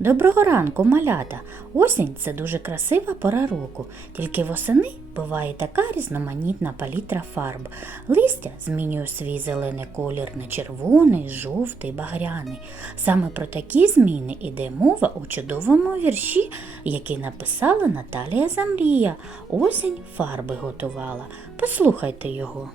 Доброго ранку, малята! Осінь це дуже красива пора року, тільки восени буває така різноманітна палітра фарб. Листя змінює свій зелений колір на червоний, жовтий, багряний. Саме про такі зміни іде мова у чудовому вірші, який написала Наталія Замрія. Осінь фарби готувала. Послухайте його.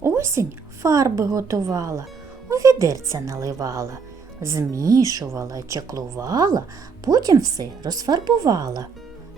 Осінь фарби готувала, у відерця наливала, змішувала, чаклувала, потім все розфарбувала.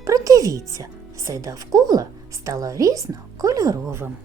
Придивіться, все довкола стало різнокольоровим.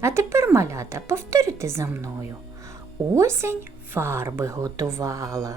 А тепер, малята, повторюйте за мною. Осінь фарби готувала,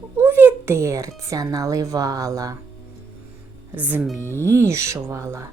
у відерця наливала, змішувала,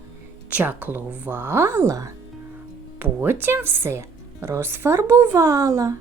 чаклувала. Потім все розфарбувала.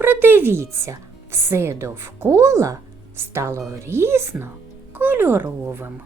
Придивіться, все довкола стало різно кольоровим.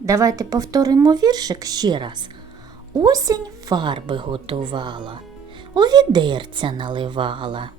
Давайте повторимо віршик ще раз. Осінь фарби готувала, у відерця наливала,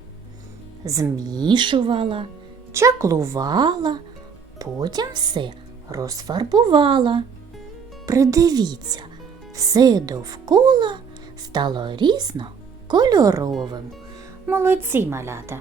змішувала, чаклувала, потім все розфарбувала. Придивіться, все довкола стало різно кольоровим. Молодці малята.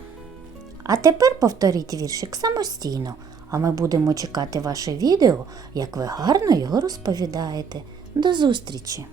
А тепер повторіть віршик самостійно, а ми будемо чекати ваше відео, як ви гарно його розповідаєте. До зустрічі!